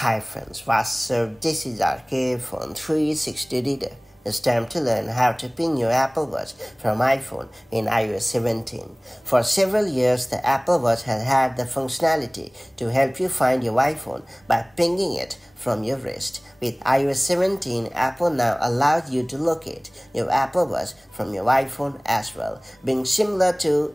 Hi friends, what's up? This is Arcade Phone 360 Reader. It's time to learn how to ping your Apple Watch from iPhone in iOS 17. For several years, the Apple Watch has had the functionality to help you find your iPhone by pinging it from your wrist. With iOS 17, Apple now allows you to locate your Apple Watch from your iPhone as well. Being similar to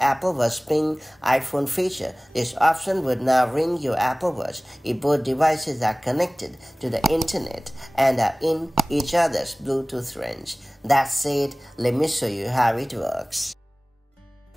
Apple Watch Ping iPhone feature, this option would now ring your Apple Watch if both devices are connected to the internet and are in each other's Bluetooth range. That said, let me show you how it works.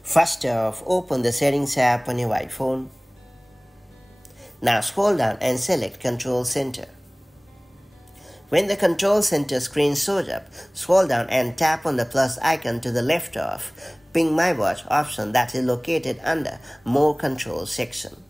First off, open the Settings app on your iPhone. Now scroll down and select Control Center. When the Control Center screen shows up, scroll down and tap on the plus icon to the left of Ping My Watch option that is located under More Controls section.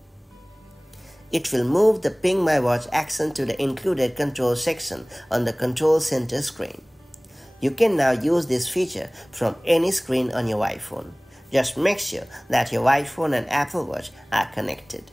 It will move the Ping My Watch action to the included control section on the Control Center screen. You can now use this feature from any screen on your iPhone. Just make sure that your iPhone and Apple Watch are connected.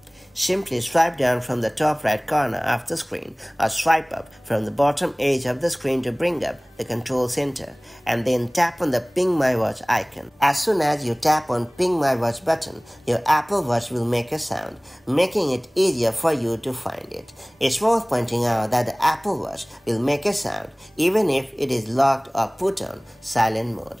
Simply swipe down from the top right corner of the screen or swipe up from the bottom edge of the screen to bring up the control center and then tap on the Ping My Watch icon. As soon as you tap on Ping My Watch button, your Apple Watch will make a sound, making it easier for you to find it. It's worth pointing out that the Apple Watch will make a sound even if it is locked or put on silent mode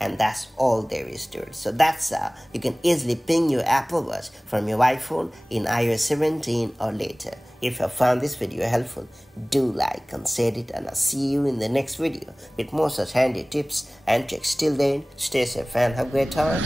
and that's all there is to it. So that's how you can easily ping your Apple Watch from your iPhone in iOS 17 or later. If you found this video helpful, do like and share it and I'll see you in the next video with more such handy tips and tricks. Till then, stay safe and have a great time.